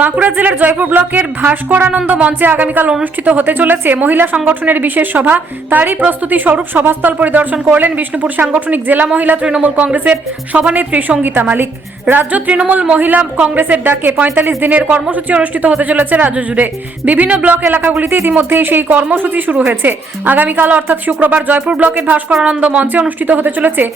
বাঁকুড়া জেলার জয়পুর ব্লকের ভাস্করানন্দ মঞ্চে আগামীকাল অনুষ্ঠিত হতে চলেছে মহিলা সংগঠনের বিশেষ সভা। তারই প্রস্তুতি স্বরূপ সভাস্থল পরিদর্শন করলেন বিষ্ণুপুর সাংগঠনিক জেলা মহিলা তৃণমূল কংগ্রেসের সভানেত্রী সঙ্গীতা মালিক। রাজ্য তৃণমূল মহিলা কংগ্রেসের ডাকে পঁয়তাল্লিশ দিনের কর্মসূচি অনুষ্ঠিত হতে চলেছে রাজ্য জুড়ে। বিভিন্ন ব্লক এলাকাগুলিতে ইতিমধ্যেই সেই কর্মসূচি শুরু হয়েছে। আগামীকাল অর্থাৎ শুক্রবার জয়পুর ব্লকের ভাস্করানন্দ মঞ্চে অনুষ্ঠিত হতে চলেছে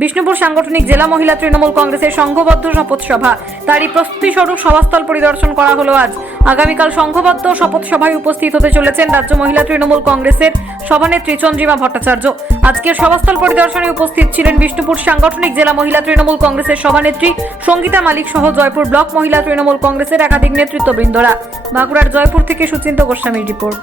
বিষ্ণুপুর সাংগঠনিক জেলা মহিলা তৃণমূল কংগ্রেসের সংঘবদ্ধ শপথ সভা তারই প্রস্তুতি স্বরূপ সভাস্থল পরিদর্শন করা হলো আজ। আগামীকাল সংঘবদ্ধ শপথ সভায় উপস্থিত হতে চলেছেন রাজ্য মহিলা তৃণমূল কংগ্রেসের সভানেত্রী চন্দ্রিমা ভট্টাচার্য। আজকের সভাস্থল পরিদর্শনে উপস্থিত ছিলেন বিষ্ণুপুর সাংগঠনিক জেলা মহিলা তৃণমূল কংগ্রেসের সভানেত্রী সঙ্গীতা মালিক সহ জয়পুর ব্লক মহিলা তৃণমূল কংগ্রেসের একাধিক নেতৃত্ববৃন্দরা বাঁকুড়ার জয়পুর থেকে সুচিন্ত গোস্বামীর রিপোর্ট।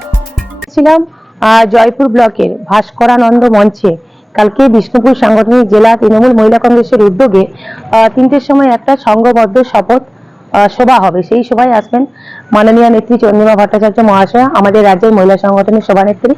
ছিলাম জয়পুর ব্লকের ভাস্করানন্দ মঞ্চে। কালকে বিষ্ণুপুর সাংগঠনিক জেলা তৃণমূল মহিলা কংগ্রেসের উদ্যোগে তিনটের সময় একটা সংঘবদ্ধ শপথ সভা হবে। সেই সভায় আসবেন মাননীয় নেত্রী চন্দ্রিমা ভট্টাচার্য মহাশয়া, আমাদের রাজ্যের মহিলা সংগঠনের সভানেত্রী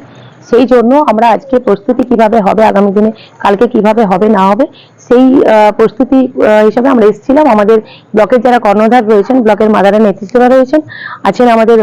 সেই জন্য আমরা আজকে প্রস্তুতি কীভাবে হবে, আগামী দিনে কালকে কীভাবে হবে, না হবে, সেই প্রস্তুতি হিসাবে আমরা এসেছিলাম। আমাদের ব্লকের যারা কর্ণধার রয়েছেন, ব্লকের মাদারা নেতৃত্বরা রয়েছেন, আছেন আমাদের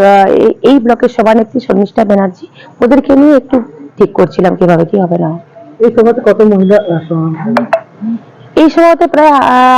এই- ব্লকের সভানেত্রী শর্মিষ্ঠা ব্যানার্জি। ওদেরকে নিয়ে একটু ঠিক করছিলাম কীভাবে, কি হবে, না এই সভাতে কত মহিলা এই সভাতে প্রায়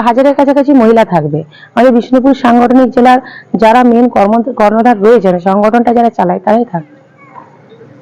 হাজারের কাছাকাছি মহিলা থাকবে। আমাদের বিষ্ণুপুর সাংগঠনিক জেলার যারা মেন কর্ম কর্ণধার রয়েছেন সংগঠনটা যারা চালায় তারাই থাকবে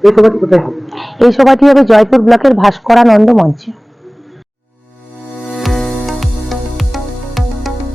এই সভাটি কোথায় হবে? এই সভাটি হবে জয়পুর ব্লকের ভাস্করানন্দ মঞ্চে।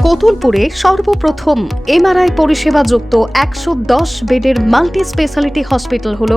কতুলপুরে সর্বপ্রথম এমআরআই পরিষেবা যুক্ত একশো দশ বেডের মাল্টি স্পেশালিটি হসপিটাল হল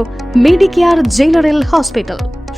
মেডিকেয়ার জেনারেল হসপিটাল।